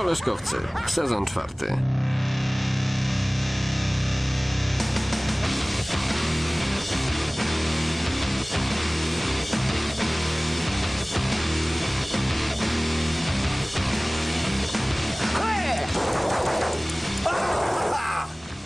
Koleżkowcy, sezon czwarty.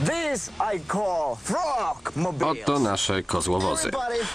This I call frog Oto nasze kozłowozy.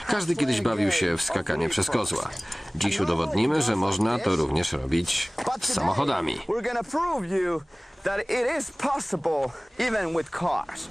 Każdy kiedyś bawił się w skakanie przez kozła. Dziś udowodnimy, że można to również robić samochodami. We're gonna prove you that it is possible even with cars.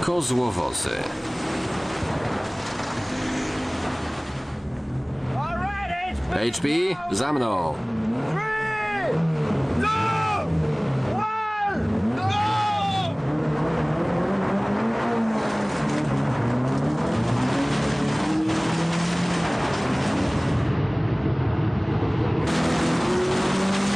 Kozłowozy. HP, za mną.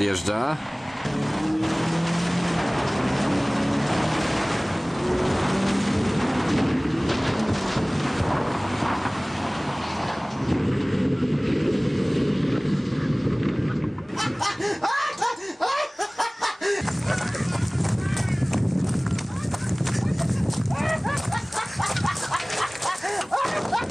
Dobra,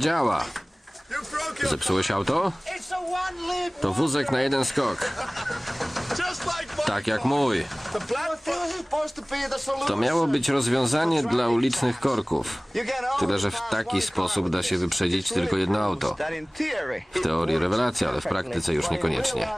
działa. Zepsułeś auto? To wózek na jeden skok. Tak jak mój. To miało być rozwiązanie dla ulicznych korków. Tyle, że w taki sposób da się wyprzedzić tylko jedno auto. W teorii rewelacja, ale w praktyce już niekoniecznie.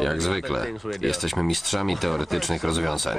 Jak zwykle, jesteśmy mistrzami teoretycznych rozwiązań.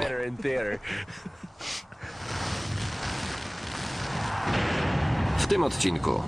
W tym odcinku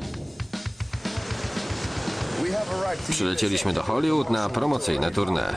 przylecieliśmy do Hollywood na promocyjne tournée.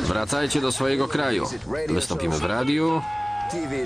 Wracajcie do swojego kraju. Wystąpimy w radiu,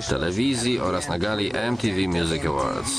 telewizji oraz na gali MTV Music Awards.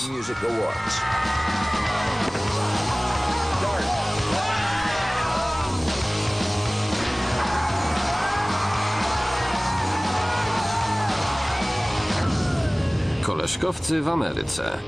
Koleżkowcy w Ameryce.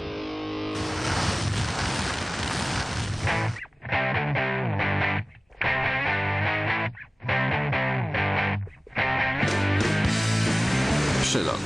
Przylot.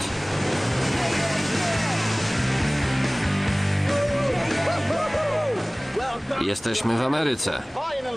Jesteśmy w Ameryce.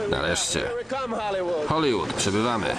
Nareszcie. Hollywood, przybywamy.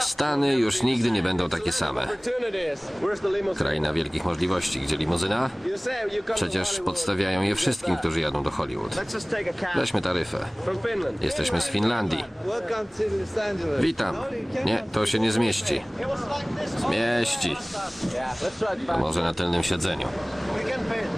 Stany już nigdy nie będą takie same. Kraina wielkich możliwości. Gdzie limuzyna? Przecież podstawiają je wszystkim, którzy jadą do Hollywood. Weźmy taryfę. Jesteśmy z Finlandii. Witam. Nie, to się nie zmieści. It was like this. Mieści. Yeah, let's try it back. Może na tylnym siedzeniu.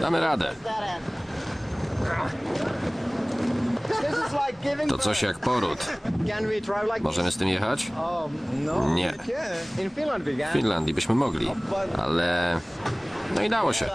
Damy radę. To coś jak poród. Możemy z tym jechać? Nie. W. Finlandii byśmy mogli. Ale... No i dało się.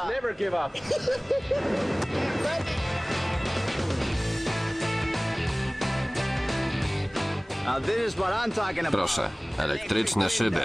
Proszę. Elektryczne szyby.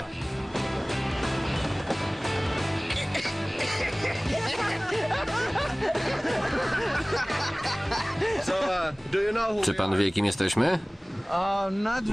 Czy pan wie, kim jesteśmy?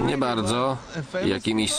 Nie bardzo. Jakimiś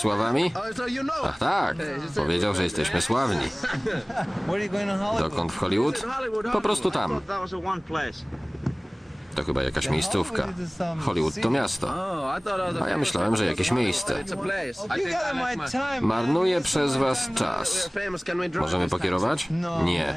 know. Ach tak. Powiedział, że jesteśmy sławni. Dokąd w Hollywood? Po prostu tam. That was a one place. To chyba jakaś miejscówka. Hollywood to miasto. A ja myślałem, że jakieś miejsce. Marnuję przez was czas. Możemy pokierować? Nie.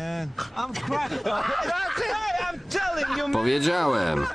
Powiedziałem.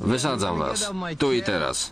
Wysadzam was. Tu i teraz.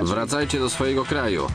Wracajcie do swojego kraju.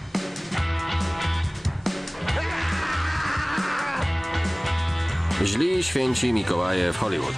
Źli święci Mikołaje w Hollywood.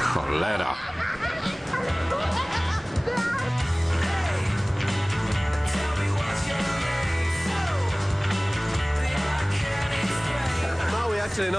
Cholera.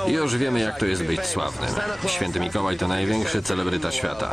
Już wiemy, jak to jest być sławnym. Święty Mikołaj to największy celebryta świata.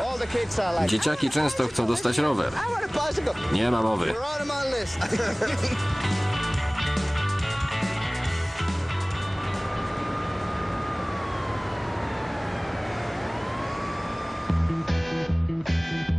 Dzieciaki często chcą dostać rower. Nie ma mowy.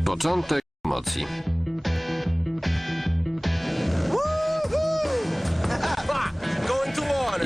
Początek emocji.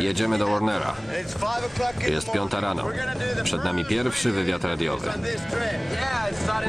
Jedziemy do Warnera. Jest piąta rano. Przed nami pierwszy wywiad radiowy.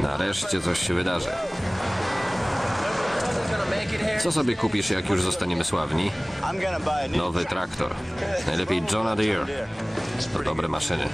Nareszcie coś się wydarzy. Co sobie kupisz, jak już zostaniemy sławni? Nowy traktor. Najlepiej Johna Deere. To dobre maszyny.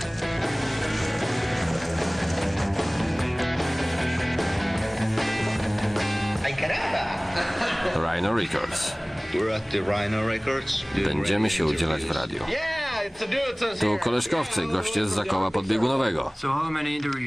Rhino Records. Będziemy się radio udzielać w says Tu koleżkowcy, goście z zakoła podbiegunowego.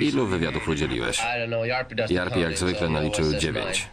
Ilu wywiadów udzieliłeś? Jarpi jak zwykle naliczył dziewięć.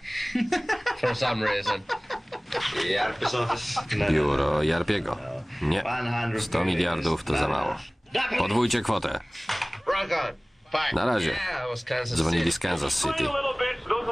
Biuro Jarpiego. Nie. 100 miliardów to za mało. Podwójcie kwotę. Na razie. Dzwonili z Kansas City.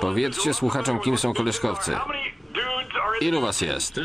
Powiedzcie słuchaczom, kim są koleżkowcy. Ilu was jest?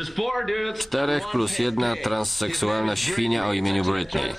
Czterech plus jedna transseksualna świnia o imieniu Britney.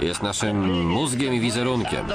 Jest naszym mózgiem i wizerunkiem.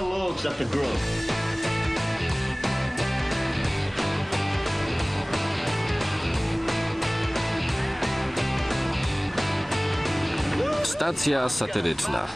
Stacja satyryczna.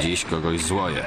Dziś kogoś złoje.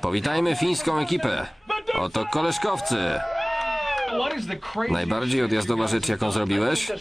Powitajmy fińską ekipę. Oto koleżkowcy. Najbardziej odjazdowa rzecz, jaką zrobiłeś?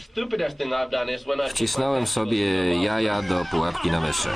Wcisnąłem sobie jaja do pułapki na myszy.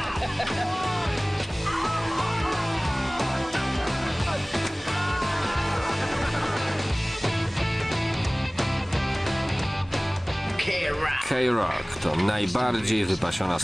K-Rock to najbardziej wypasiona.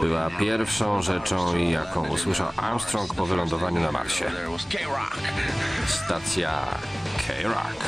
Była pierwszą rzeczą, jaką usłyszał Armstrong po wylądowaniu na Marsie. Stacja K-Rock.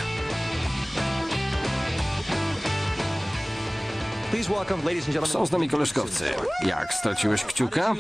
Są z nami koleżkowcy. Jak straciłeś kciuka?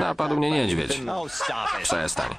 Napadł mnie niedźwiedź. Oh. Przestań.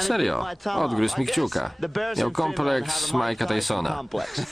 Serio, odgryzł mi kciuka. Miał kompleks Mike'a Mike Tyson Tysona.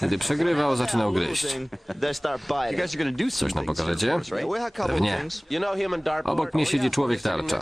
Gdy przegrywał, zaczynał gryźć. Coś nam pokażecie? Pewnie. Obok mnie siedzi człowiek tarcza.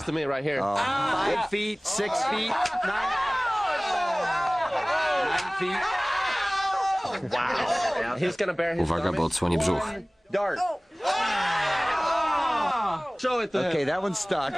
Bear his Uwaga, bo odsłoni brzuch.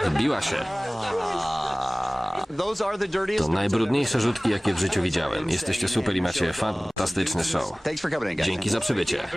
Wbiła się. To najbrudniejsze rzutki, jakie w życiu widziałem. Jesteście super i macie fantastyczny show. Dzięki za przybycie.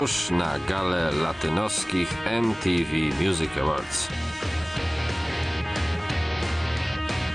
Już na galę latynoskich MTV Music Awards.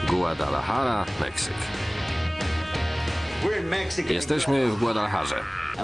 Guadalajara, Meksyk. Jesteśmy w Guadalajarze.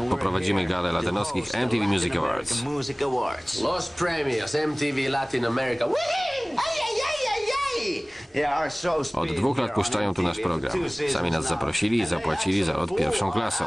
Poprowadzimy galę latynoskich MTV Music Awards. Los Premios, MTV Latin America. Od dwóch lat puszczają tu nasz program. Sami nas zaprosili i zapłacili za lot pierwszą klasą.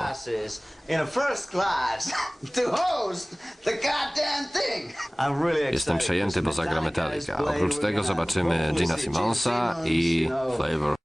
Jestem przejęty, bo zagra Metallica. Oprócz tego zobaczymy Gina Simonsa i Flavor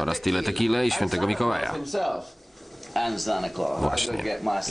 oraz Tyle Tequila i Świętego Mikołaja. Właśnie.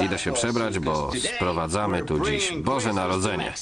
Idę się przebrać, bo sprowadzamy tu dziś Boże Narodzenie.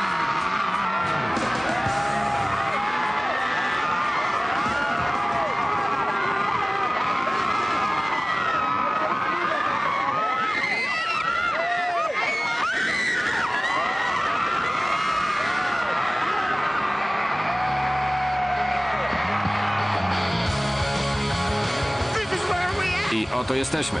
To jesteśmy.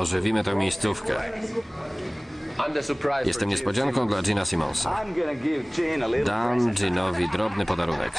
Ożywimy tę miejscówkę. Jestem niespodzianką dla Gina Simonsa. Dam Ginowi drobny podarunek.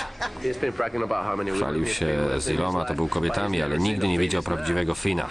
Chwalił się z iloma to był kobietami, ale nigdy nie widział prawdziwego Fina.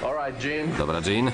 Dobra, Jean?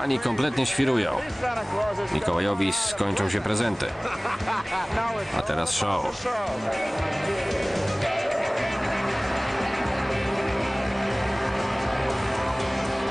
Fani kompletnie świrują. Mikołajowi skończą się prezenty. A teraz show.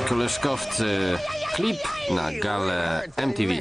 Koleżkowcy, klip na galę MTV.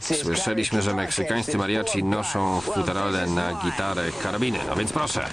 Słyszeliśmy, że meksykańscy mariachi noszą futerale na gitarę karabiny, no więc proszę.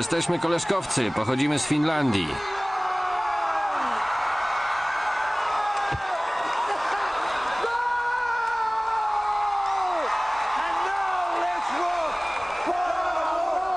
Jesteśmy koleżkowcy, pochodzimy z Finlandii.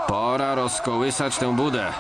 Pora rozkołysać tę budę.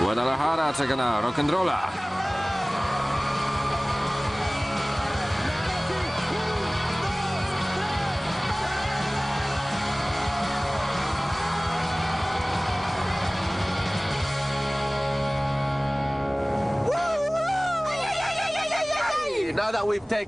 Guadalajara czeka na rock'n'rolla.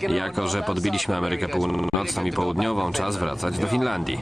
Jako, że podbiliśmy Amerykę Północną i Południową, czas wracać do Finlandii.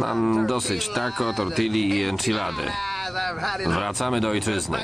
Mam dosyć taco, tortilli i enchilady. Wracamy do ojczyzny,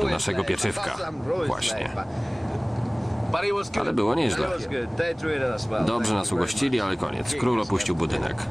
do naszego pieczywka. Właśnie. mate, But he was good. Ale było nieźle. That was good. They treated us well. Dobrze nas ugościli, ale koniec. Król opuścił budynek.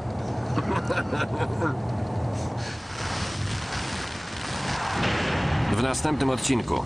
W następnym odcinku.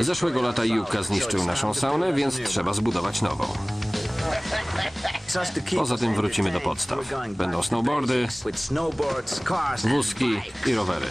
Zeszłego lata Juka zniszczył naszą saunę, więc trzeba zbudować nową. Poza tym wrócimy do podstaw. Będą snowboardy, wózki i rowery.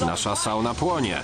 Nasza sauna płonie.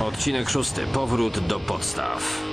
Odcinek szósty. Powrót do podstaw.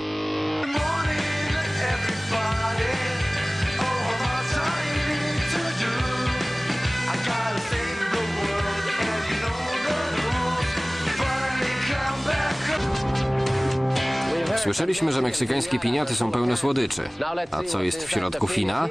Słyszeliśmy, że meksykańskie piniaty są pełne słodyczy. A co jest w środku fina?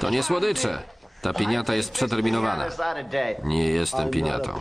To nie słodycze. Ta piniata jest przeterminowana. Nie jestem piniatą.